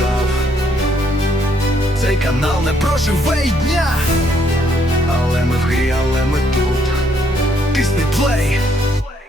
казав. Цей канал не проживе й дня. Але ми в грі, але ми тут. Тисни плей,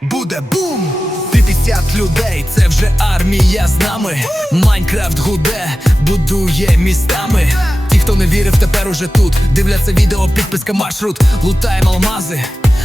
буде бум! 50 людей, це вже армія з нами. Майнкрафт гуде, будує містами. Ті, хто не вірив, тепер уже тут. Дивляться відео, підписка маршрут. Лутаєм алмази,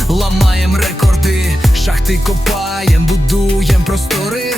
ламаєм рекорди, шахти копаєм, будуєм простори.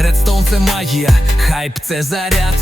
Редстоун це магія, хайп це заряд.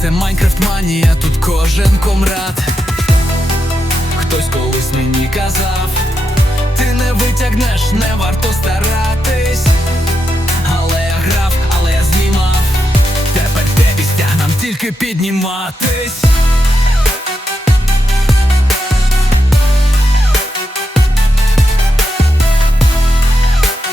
Це Майнкрафт манія, тут кожен комрад. Хтось колись мені казав, ти не витягнеш, не варто старатись. Але я грав, але я знімав. Тепер тебе нам тільки підніматись.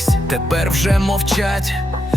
Сміялись, тепер вже мовчать.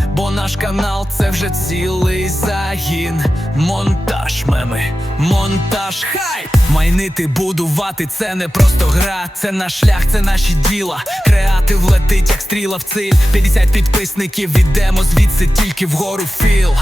Бо наш канал це вже цілий загін. Монтаж меми, монтаж хай. Майнити, будувати це не просто гра, це наш шлях, це наші діла. Креатив летить, як стріла в циль. 50 підписників відемо звідси тільки вгору філ.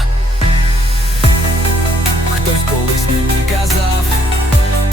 Хтось колись мені казав,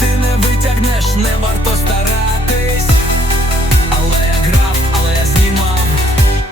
ти не витягнеш, не варто старатись.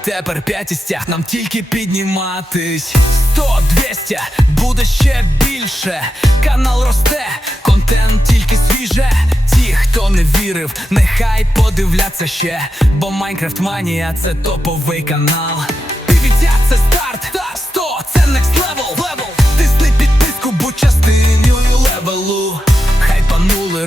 Тепер п'ять стяг нам тільки підніматись. 100, 200, буде ще більше. Канал росте, контент тільки свіже. Ті, хто не вірив, нехай подивляться ще. Бо Майнкрафт Манія це топовий канал. 50 це старт, та 100 це next level. level. Тисни підписку, будь частиною левелу. Хайпанули,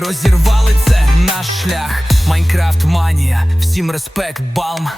розірвали це наш шлях. Майнкрафт Манія, всім респект, балм.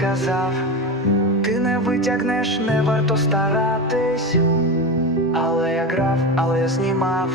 Казав, ти не витягнеш, не варто старатись. Але я грав, але я знімав.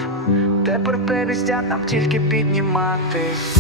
Тепер перестять нам тільки підніматись.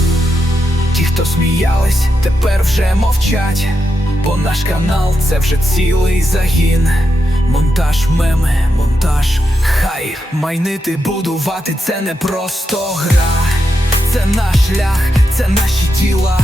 Ті, хто сміялись, тепер вже мовчать. Бо наш канал це вже цілий загін. Монтаж меми, монтаж хай. Майнити, будувати це не просто гра. Це наш шлях, це наші тіла.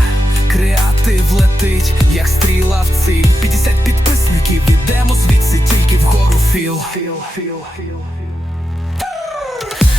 Креатив летить, як стріла в ціль 50 підписників, ідемо звідси тільки вгору філ.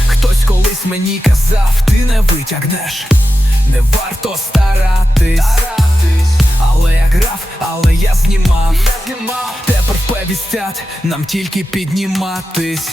Хтось колись мені казав, ти не витягнеш, не варто старатись. Але я грав, але. Я знімав. Тепер повістять, нам тільки підніматись.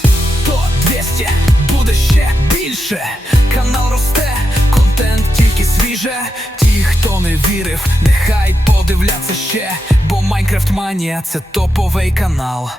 То 200 буде ще більше. Канал росте, контент тільки свіже. Ті, хто не вірив, нехай подивляться ще. Бо Майнкрафт Манія це топовий канал.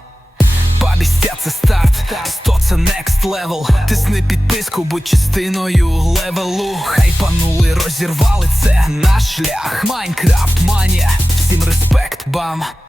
Пабістя це старт, сто це next level Тисни підписку, будь частиною левелу Хай панули розірвали це наш шлях Майнкрафт манія, всім респект, бам